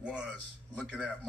was looking at my